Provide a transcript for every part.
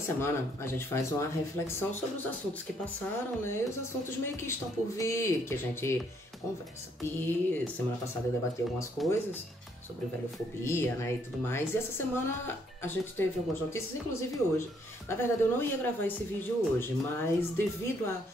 Toda semana a gente faz uma reflexão sobre os assuntos que passaram, né? E os assuntos meio que estão por vir, que a gente conversa. E semana passada eu debati algumas coisas sobre velhofobia, né, e tudo mais. E essa semana a gente teve algumas notícias, inclusive hoje. Na verdade, eu não ia gravar esse vídeo hoje, mas devido à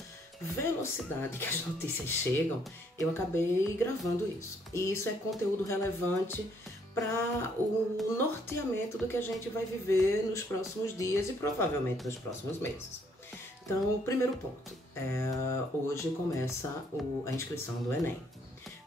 velocidade que as notícias chegam, eu acabei gravando isso. E isso é conteúdo relevante para o norteamento do que a gente vai viver nos próximos dias e provavelmente nos próximos meses. Então, primeiro ponto, é, hoje começa o, a inscrição do Enem.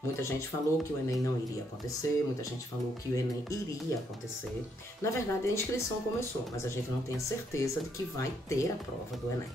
Muita gente falou que o Enem não iria acontecer, muita gente falou que o Enem iria acontecer. Na verdade, a inscrição começou, mas a gente não tem a certeza de que vai ter a prova do Enem.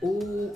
O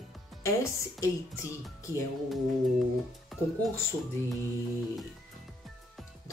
SAT, que é o concurso de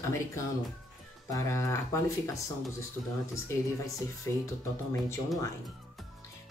americano para a qualificação dos estudantes, ele vai ser feito totalmente online,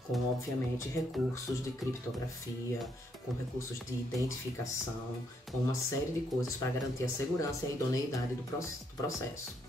com obviamente recursos de criptografia, com recursos de identificação, com uma série de coisas para garantir a segurança e a idoneidade do processo.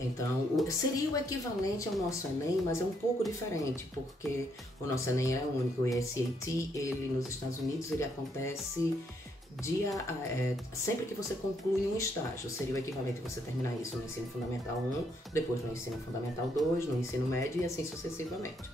Então, seria o equivalente ao nosso Enem, mas é um pouco diferente, porque o nosso Enem é único. O SAT, ele nos Estados Unidos, ele acontece dia, é, sempre que você conclui um estágio, seria o equivalente você terminar isso no ensino fundamental 1, depois no ensino fundamental 2, no ensino médio e assim sucessivamente.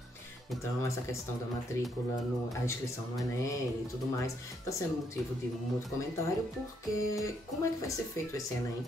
Então, essa questão da matrícula, no, a inscrição no Enem e tudo mais, está sendo motivo de muito comentário, porque como é que vai ser feito esse Enem?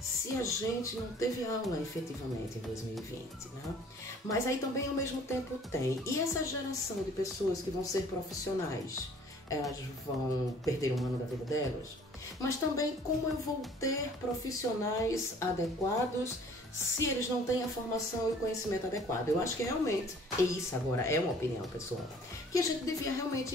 Se a gente não teve aula efetivamente em 2020, né? Mas aí também ao mesmo tempo tem. E essa geração de pessoas que vão ser profissionais? Elas vão perder um ano da vida delas, mas também como eu vou ter profissionais adequados se eles não têm a formação e o conhecimento adequado. Eu acho que realmente, e isso agora é uma opinião pessoal, que a gente devia realmente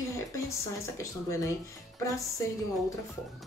repensar essa questão do Enem para ser de uma outra forma.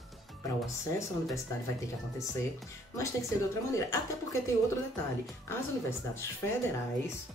Para o acesso à universidade vai ter que acontecer, mas tem que ser de outra maneira. Até porque tem outro detalhe: as universidades federais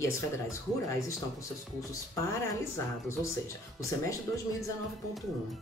e as federais rurais estão com seus cursos paralisados, ou seja, o semestre 2019.1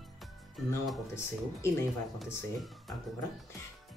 não aconteceu e nem vai acontecer agora.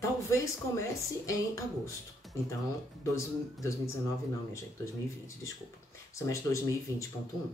Talvez comece em agosto. Então, 2019 não, minha gente, 2020, desculpa. semestre 2020.1.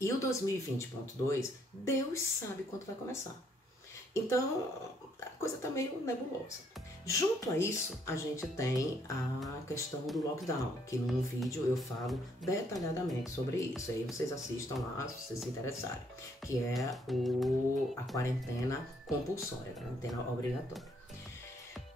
E o 2020.2, Deus sabe quando vai começar. Então, a coisa está meio nebulosa. Junto a isso, a gente tem a questão do lockdown, que num vídeo eu falo detalhadamente sobre isso. Aí vocês assistam lá, se vocês se interessarem, que é o, a quarentena compulsória, a quarentena obrigatória.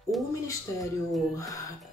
O Ministério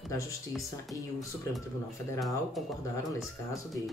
da Justiça e o Supremo Tribunal Federal concordaram nesse caso de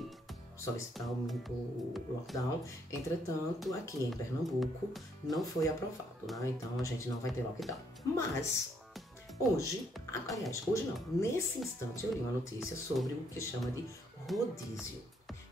solicitar o, lockdown. Entretanto, aqui em Pernambuco não foi aprovado, né? Então a gente não vai ter lockdown. Mas Hoje, aliás, hoje não, nesse instante eu li uma notícia sobre o que chama de rodízio.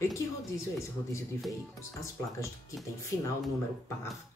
E que rodízio é esse? Rodízio de veículos. As placas que têm final número par,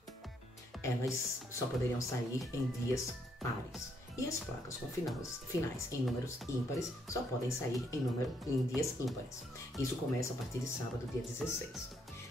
elas só poderiam sair em dias pares. E as placas com finais, finais em números ímpares só podem sair em, número, em dias ímpares. Isso começa a partir de sábado, dia 16.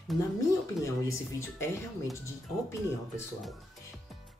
Na minha opinião, e esse vídeo é realmente de opinião pessoal,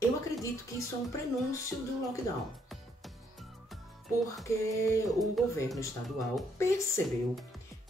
eu acredito que isso é um prenúncio do lockdown porque o governo estadual percebeu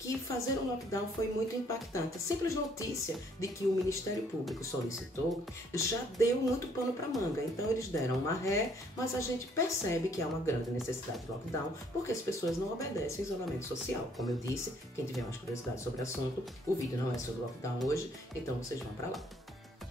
que fazer um lockdown foi muito impactante. A simples notícia de que o Ministério Público solicitou já deu muito pano para manga. Então eles deram uma ré, mas a gente percebe que há uma grande necessidade de lockdown porque as pessoas não obedecem ao isolamento social. Como eu disse, quem tiver mais curiosidade sobre o assunto, o vídeo não é sobre lockdown hoje, então vocês vão para lá.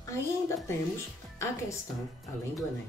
Aí ainda temos a questão, além do Enem,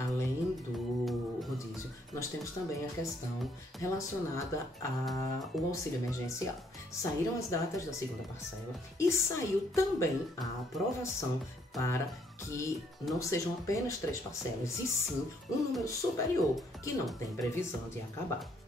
além do rodízio, nós temos também a questão relacionada ao auxílio emergencial. Saíram as datas da segunda parcela e saiu também a aprovação para que não sejam apenas três parcelas, e sim um número superior, que não tem previsão de acabar.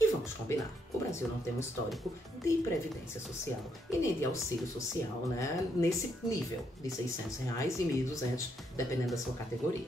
E vamos combinar, o Brasil não tem um histórico de previdência social e nem de auxílio social, né? Nesse nível de 600 reais e 1.200, dependendo da sua categoria.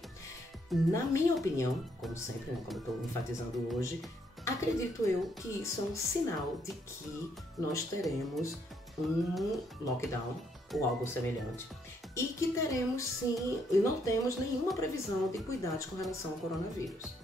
Na minha opinião, como sempre, né, como eu estou enfatizando hoje, acredito eu que isso é um sinal de que nós teremos um lockdown ou algo semelhante e que teremos sim, e não temos nenhuma previsão de cuidados com relação ao coronavírus.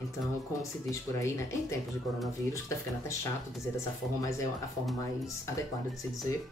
Então, como se diz por aí, né, em tempos de coronavírus, que tá ficando até chato dizer dessa forma, mas é a forma mais adequada de se dizer,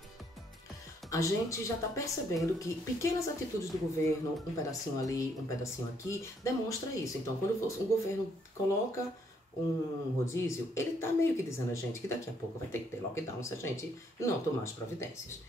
a gente já está percebendo que pequenas atitudes do governo, um pedacinho ali, um pedacinho aqui, demonstra isso. Então, quando um governo coloca um rodízio, ele está meio que dizendo a gente que daqui a pouco vai ter que ter lockdown se a gente não tomar as providências.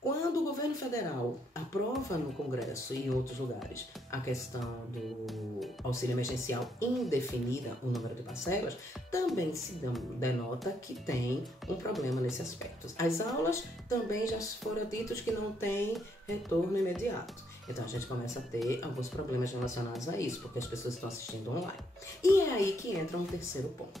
Quando o governo federal aprova no Congresso e em outros lugares a questão do auxílio emergencial indefinida, o número de parcelas, também se denota que tem um problema nesse aspecto. As aulas também já foram ditos que não tem retorno imediato. Então a gente começa a ter alguns problemas relacionados a isso, porque as pessoas estão assistindo online. E é aí que entra um terceiro ponto.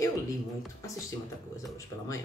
Eu li muito, assisti muita coisa hoje pela manhã.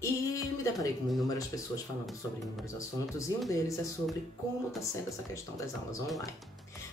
E me deparei com inúmeras pessoas falando sobre inúmeros assuntos, e um deles é sobre como está sendo essa questão das aulas online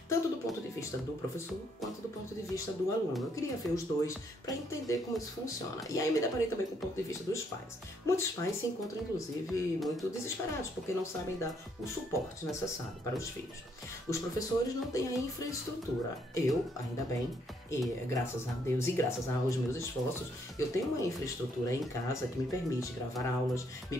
tanto do ponto de vista do professor quanto do ponto de vista do aluno. Eu queria ver os dois para entender como isso funciona. E aí me deparei também com o ponto de vista dos pais. Muitos pais se encontram, inclusive, muito desesperados porque não sabem dar o suporte necessário para os filhos. Os professores não têm a infraestrutura. Eu, ainda bem, e graças a Deus e graças aos meus esforços, eu tenho uma infraestrutura em casa que me permite gravar aulas, me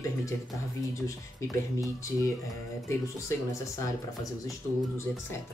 permite editar vídeos, me permite é, ter o sossego necessário para fazer os estudos, etc.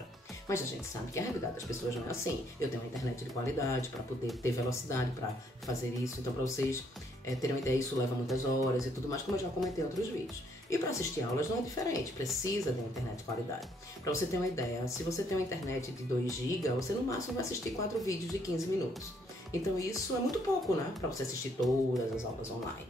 Mas a gente sabe que a realidade das pessoas não é assim. Eu tenho uma internet de qualidade para poder ter velocidade para fazer isso. Então, para vocês é, terem uma ideia, isso leva muitas horas e tudo mais, como eu já comentei em outros vídeos. E para assistir aulas não é diferente, precisa de uma internet de qualidade. Para você ter uma ideia, se você tem uma internet de 2 GB, você no máximo vai assistir 4 vídeos de 15 minutos. Então isso é muito pouco, né? Para você assistir todas as aulas online.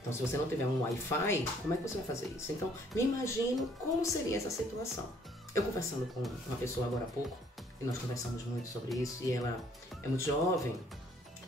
Então, se você não tiver um Wi-Fi, como é que você vai fazer isso? Então, me imagino como seria essa situação. Eu conversando com uma pessoa agora há pouco, e nós conversamos muito sobre isso, e ela é muito jovem,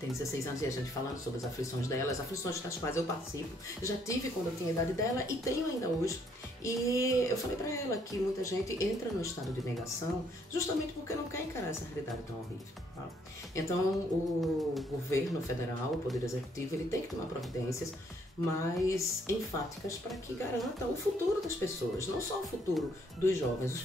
tem 16 anos e a gente falando sobre as aflições dela, as aflições das quais eu participo. Já tive quando eu tinha a idade dela e tenho ainda hoje. E eu falei para ela que muita gente entra no estado de negação justamente porque não quer encarar essa realidade tão horrível. Tá? Então, o governo federal, o poder executivo, ele tem que tomar providências mais enfáticas para que garanta o futuro das pessoas, não só o futuro dos jovens, o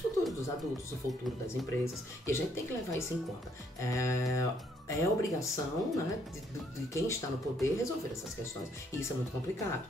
futuro dos adultos, o futuro das empresas. E a gente tem que levar isso em conta. É, é obrigação né, de, de quem está no poder resolver essas questões. E isso é muito complicado.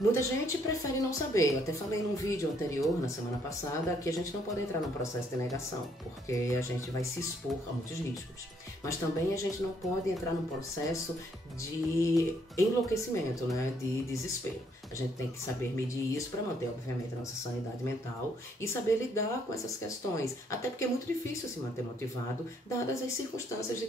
Muita gente prefere não saber. Eu até falei num vídeo anterior, na semana passada, que a gente não pode entrar num processo de negação, porque a gente vai se expor a muitos riscos. Mas também a gente não pode entrar num processo de enlouquecimento, né? de desespero. A gente tem que saber medir isso para manter, obviamente, a nossa sanidade mental e saber lidar com essas questões. Até porque é muito difícil se manter motivado, dadas as circunstâncias de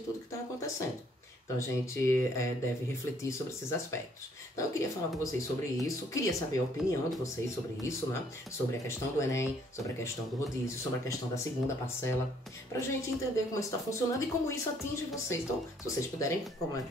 tudo que está acontecendo. Então a gente é, deve refletir sobre esses aspectos. Então eu queria falar com vocês sobre isso, queria saber a opinião de vocês sobre isso, né? Sobre a questão do Enem, sobre a questão do rodízio, sobre a questão da segunda parcela, para a gente entender como isso está funcionando e como isso atinge vocês. Então, se vocês puderem,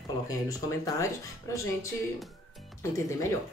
coloquem aí nos comentários para a gente entender melhor.